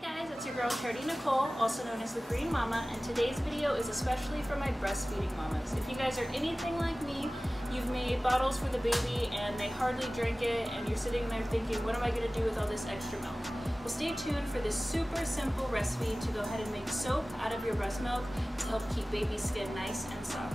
Hey guys, it's your girl Charity Nicole, also known as the Green Momma, and today's video is especially for my breastfeeding mamas. If you guys are anything like me, you've made bottles for the baby and they hardly drink it, and you're sitting there thinking, what am I going to do with all this extra milk? Well, stay tuned for this super simple recipe to go ahead and make soap out of your breast milk to help keep baby skin nice and soft.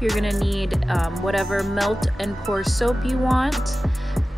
You're gonna need um, whatever melt and pour soap you want,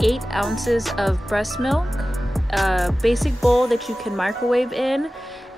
eight ounces of breast milk, a basic bowl that you can microwave in,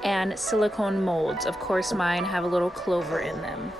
and silicone molds. Of course, mine have a little clover in them.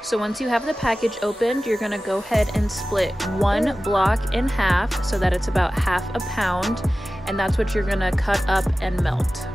So once you have the package opened, you're gonna go ahead and split one block in half so that it's about half a pound, and that's what you're gonna cut up and melt.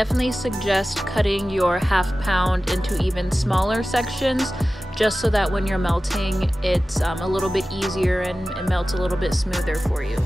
Definitely suggest cutting your half pound into even smaller sections just so that when you're melting it's um, a little bit easier and it melts a little bit smoother for you.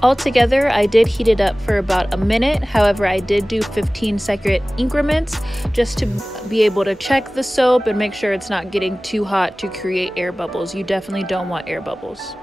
Altogether, I did heat it up for about a minute. However, I did do 15 second increments just to be able to check the soap and make sure it's not getting too hot to create air bubbles. You definitely don't want air bubbles.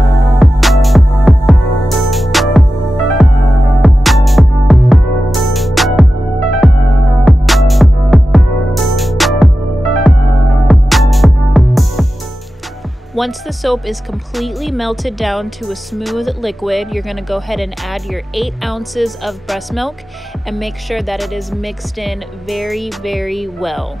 Once the soap is completely melted down to a smooth liquid, you're going to go ahead and add your 8 ounces of breast milk and make sure that it is mixed in very, very well.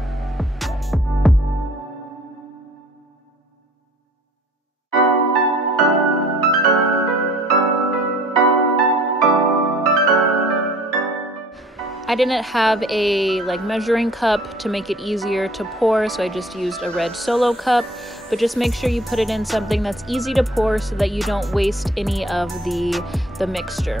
I didn't have a like measuring cup to make it easier to pour, so I just used a red solo cup. But just make sure you put it in something that's easy to pour so that you don't waste any of the, the mixture.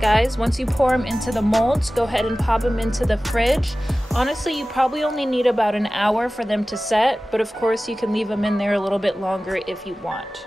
Guys. Once you pour them into the molds, go ahead and pop them into the fridge. Honestly, you probably only need about an hour for them to set, but of course you can leave them in there a little bit longer if you want.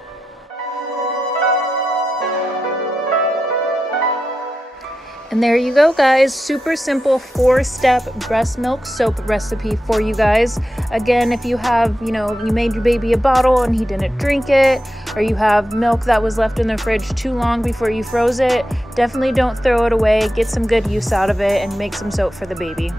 And there you go, guys. Super simple four-step breast milk soap recipe for you guys. Again, if you have, you know, you made your baby a bottle and he didn't drink it, or you have milk that was left in the fridge too long before you froze it, definitely don't throw it away. Get some good use out of it and make some soap for the baby.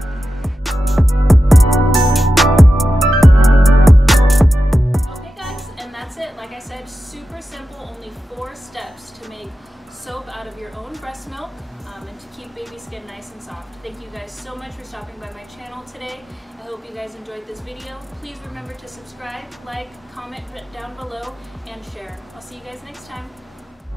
Okay guys, and that's it. Like I said, super simple, only four steps to make soap out of your own breast milk Um, and to keep baby skin nice and soft. Thank you guys so much for stopping by my channel today. I hope you guys enjoyed this video. Please remember to subscribe, like, comment down below, and share. I'll see you guys next time.